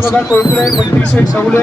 दादा कोळकुळे मंत्री शेठ सवले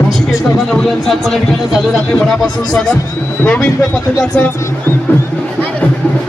ऋषिकेश दादा नवले यांचा चालू लागले मनापासून स्वागत. गोविंद पथकाचं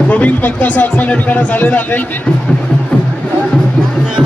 गोविंद पथकाचं आपण या ठिकाणी झालेलं आहे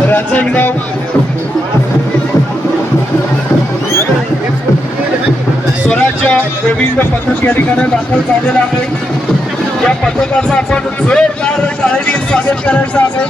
राजाईगाव विविध गोविंद पथक या ठिकाणी दाखल झालेलं आहे. या पथकाचं आपण जोरदार टाळीने स्वागत करायचं आहे.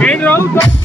जय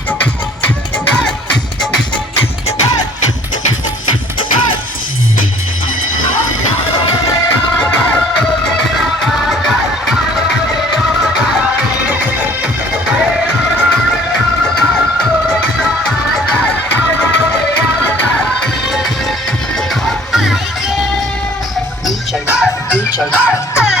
teachers, teachers.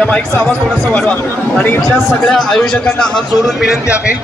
या माईकचा आवाज थोडासा वाढवा. आणि इथल्या सगळ्या आयोजकांना हात जोडून विनंती आहे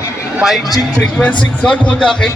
माईकची फ्रिक्वेन्सी कट होते आहे.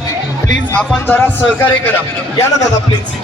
प्लीज आपण जरा सहकार्य करा. या ना दादा प्लीज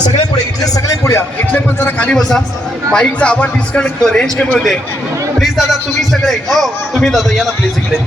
सगळे पुढे इथले सगळे पुढे या. इथले पण जरा खाली बसा. बाईकचा आवाज डिस्कनेक्ट रेंज कमी होते. प्लीज दादा तुम्ही सगळे. हो तुम्ही दादा या ना प्लीज इकडे.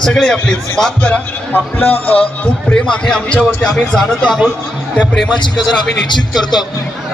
सगळे या प्लीज बात करा. आपलं खूप प्रेम आहे आमच्यावरती. आम्ही जाणत आहोत. त्या प्रेमाची कजर आम्ही निश्चित करतो.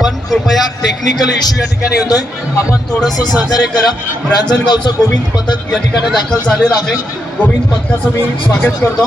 पण कृपया टेक्निकल इश्यू या ठिकाणी येतोय. आपण थोडंसं सहकार्य करा. रांजणगावचं गोविंद पथक या ठिकाणी दाखल झालेलं आहे. गोविंद पथकाचं मी स्वागत करतो.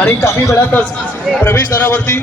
आणि काही वेळातच प्रवेशद्वारावरती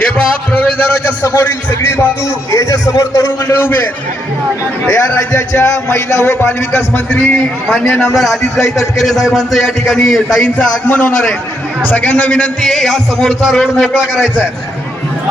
हे पहा प्रवेशद्वाराच्या समोरील सगळी बाजू हे जे समोर तरुण मंडळ उभे आहेत या राज्याच्या महिला व बालविकास मंत्री मान्य नामदार आदित्यताई तटकरे साहेबांचं या ठिकाणी ताईंचं आगमन होणार आहे. सगळ्यांना विनंती आहे या समोरचा रोड मोकळा करायचा आहे.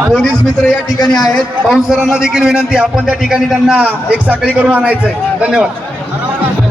पोलीस मित्र या ठिकाणी आहेत. बाउन्सरांना देखील विनंती आपण त्या ठिकाणी त्यांना एक साखळी करून आणायचंय. धन्यवाद.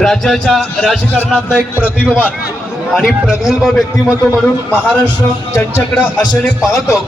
राज्याच्या राजकारणातला एक प्रतिभवान आणि प्रगल्भ व्यक्तिमत्व म्हणून महाराष्ट्र ज्यांच्याकडं आशेने पाहतो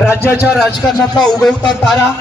राज्याच्या राजकारणातला उगवता तारा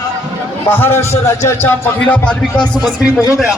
महाराष्ट्र राज्याच्या महिला बालविकास मंत्री महोदया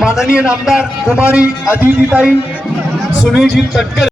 माननीय नामदार कुमारी अदितीताई सुनीलजी तटकर.